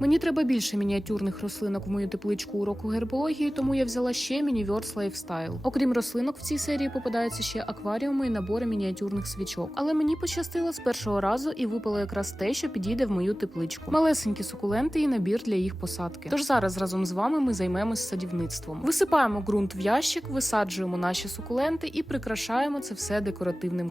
Мені треба більше мініатюрних рослинок в мою тепличку уроку гербології, тому я взяла ще Мініверс Lifestyle. Окрім рослинок, в цій серії попадаються ще акваріуми і набори мініатюрних свічок. Але мені пощастило з першого разу і випало якраз те, що підійде в мою тепличку. Малесенькі сукуленти і набір для їх посадки. Тож зараз разом з вами ми займемось садівництвом. Висипаємо ґрунт в ящик, висаджуємо наші сукуленти і прикрашаємо це все декоративним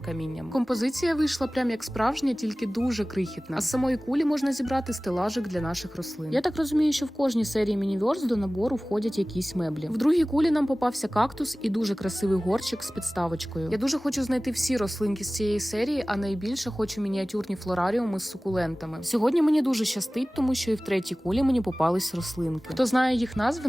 камінням. Композиція вийшла прям як справжня, тільки дуже крихітна. А з самої кулі можна зібрати стелажик для наших рослин. Я так розумію, що в кожній серії Мініверс до набору входять якісь меблі. В другій кулі нам попався кактус і дуже красивий горщик з підставочкою. Я дуже хочу знайти всі рослинки з цієї серії, а найбільше хочу мініатюрні флораріуми з сукулентами. Сьогодні мені дуже щастить, тому що і в третій кулі мені попались рослинки. Хто знає їх назви,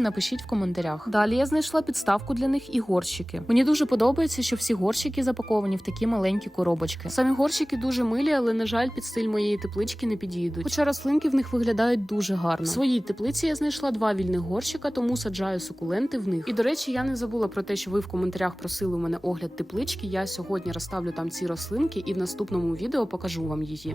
напишіть в коментарях. Далі я знайшла підставку для них і горщики. Мені дуже подобається, що всі горщики запаковані в такі маленькі коробочки. Самі горщики дуже милі, але на жаль, під стиль моєї теплички не підійдуть. Хоча рослинки в них виглядають дуже гарно. В своїй теплиці я знайшла два вільних горщика, тому саджаю сукуленти в них. І до речі, я не забула про те, що ви в коментарях просили у мене огляд теплички. Я сьогодні розставлю там ці рослинки і в наступному відео покажу вам її.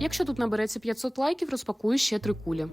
Якщо тут набереться 500 лайків, розпакую ще три кулі.